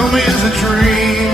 Tell me it's a dream.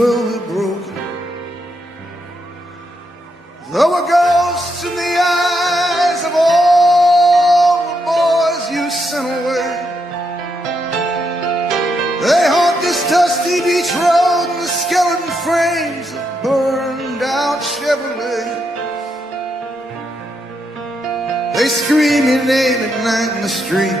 scream your name at night in the street.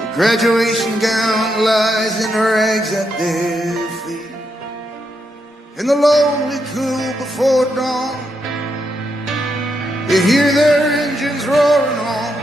Your graduation gown lies in rags at their feet. In the lonely cool before dawn, you hear their engines roaring on.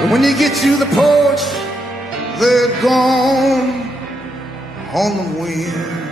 And when you get to the porch, they're gone on the wind.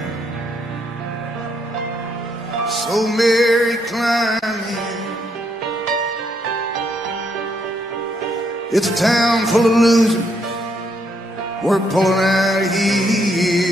So Mary, climbing. It's a town full of losers. We're pulling out of here.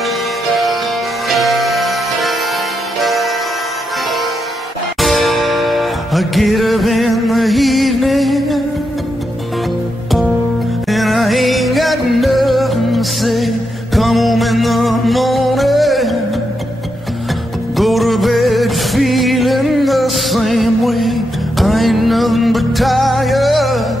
go to bed feeling the same way. I ain't nothing but tired.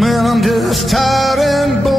Man, I'm just tired and bored.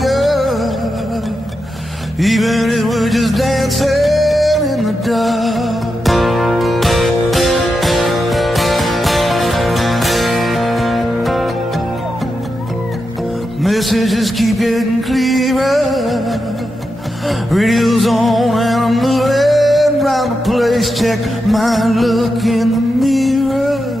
my look in the mirror.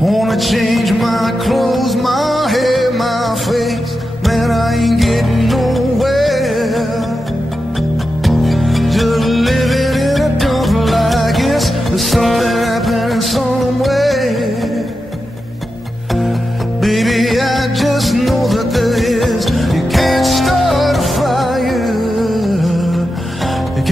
Wanna change my clothes.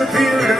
And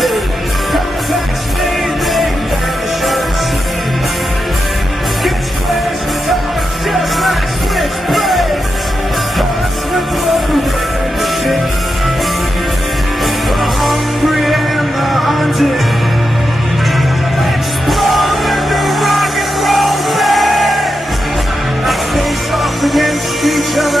each other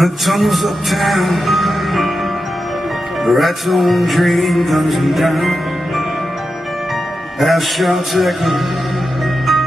the tunnels of town The rat's own dream comes him down. Half shots echo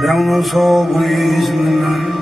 Down those hallways in the night.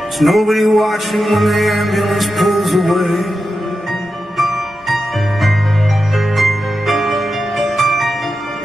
There's nobody watching when the ambulance pulls away.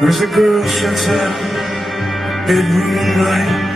There's a girl shuts out Bedroom light.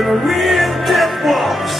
in a real death walks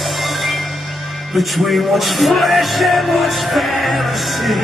between what's flesh and what's fantasy.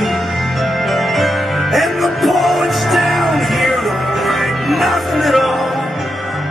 And the poets down here don't write nothing at all.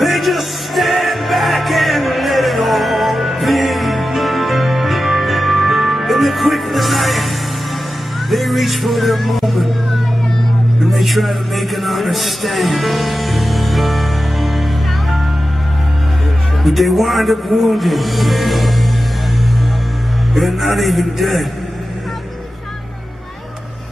They just stand back and let it all be. In the quick of the night, they reach for their moment and they try to make an honest stand. But they wind up wounded. They're not even dead.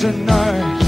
tonight.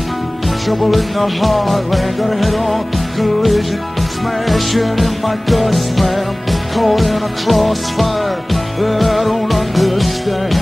Trouble in the heartland, got a head-on collision, smashing in my guts, man. I'm caught in a crossfire that I don't understand.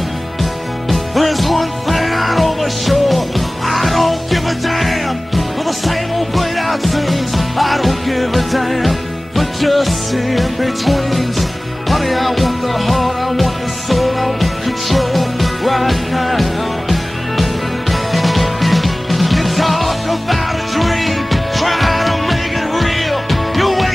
There's one thing I don't assure, I don't give a damn for the same old played-out scenes. I don't give a damn for just seeing between.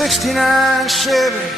69 Chevy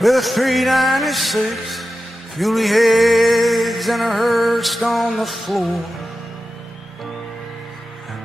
with a 396, Fuelie heads and a Hurst on the floor.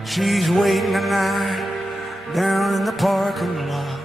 She's waiting tonight down in the parking lot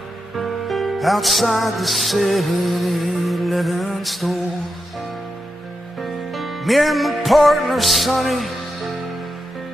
outside the 7-Eleven store. Me and my partner Sonny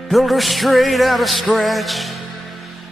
built her straight out of scratch,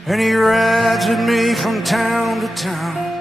and he rides with me from town to town.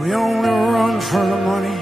We only run for the money,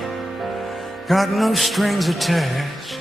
got no strings attached.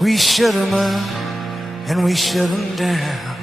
We shut 'em up and we shut 'em down.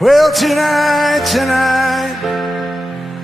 Well, tonight, tonight,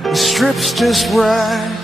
the strip's just right.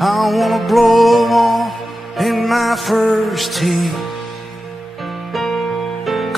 I wanna blow 'em all in my first heat.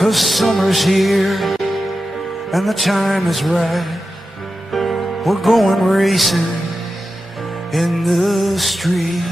Cause summer's here and the time is right. We're going racing in the street.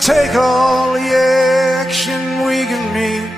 Take all the action we can meet,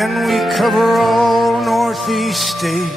and we cover all northeast state.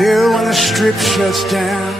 Yeah, when the strip shuts down,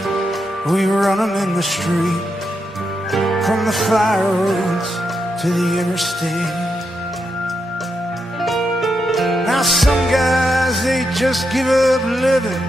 we run 'em in the street, from the fire roads to the interstate. Now some guys, they just give up living,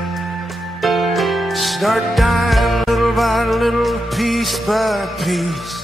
start dying by little, piece by piece.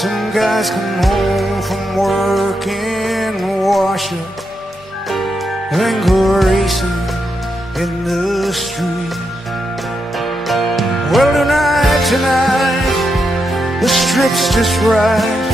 Some guys come home from work and wash up, then go racing in the street. Well, tonight, tonight, the strip's just right.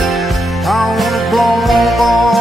I wanna blow 'em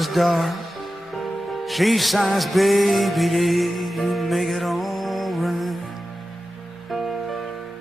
is dark. She sighs, baby, did you make it all right?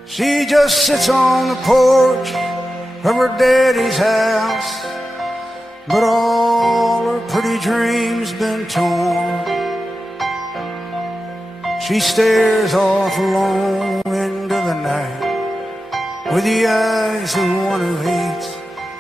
She just sits on the porch of her daddy's house. But all her pretty dreams been torn. She stares off alone into the night with the eyes of one who hates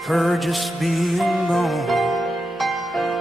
for just being born.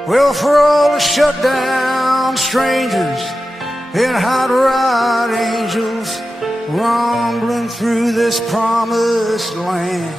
Well, for all the shut down strangers and hot rod angels rumbling through this promised land,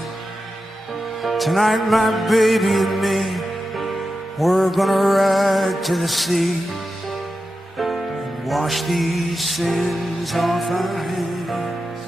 tonight my baby and me, we're gonna ride to the sea and wash these sins off our hands.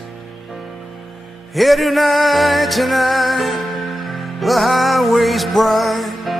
Here tonight, tonight, the highway's bright.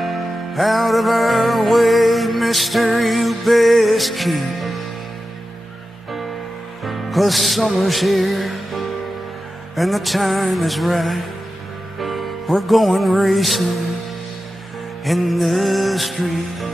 Out of our way, mister, you best keep. Cause summer's here and the time is right. We're going racing in the street.